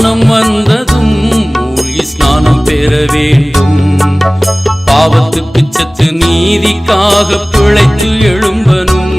ஞானம் வந்ததும் மூழ்கி ஸ்நானம் பெற வேண்டும். பாவத்துக்கு சத்து நீதிக்காக பிழைத்து எழும்பனும்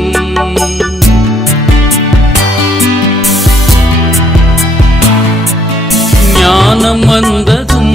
ஞானம் வந்ததும்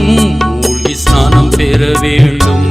மூழ்கி ஸ்நானம் பெற வேண்டும்.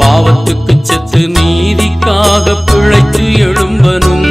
பாவத்துக்கு சத்து நீதிக்காக பிழைத்து எழும்பனும்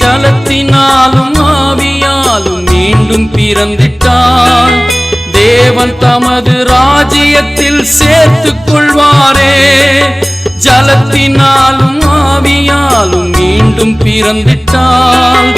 ஜலத்தினாலும் மீண்டும் பிறந்திட்டால் தேவன் தமது ராஜ்யத்தில் சேர்த்துக் கொள்வாரே. ஜலத்தினாலும் ஆவியாலும் மீண்டும் பிறந்திட்டால்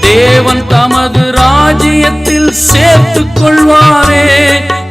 தேவன் தமது ராஜ்யத்தில் சேர்த்துக் கொள்வாரே.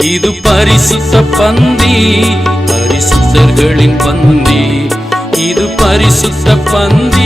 இது பரிசுத்த பந்தி பரிசுத்தர்களின் பந்தி. இது பரிசுத்த பந்தி.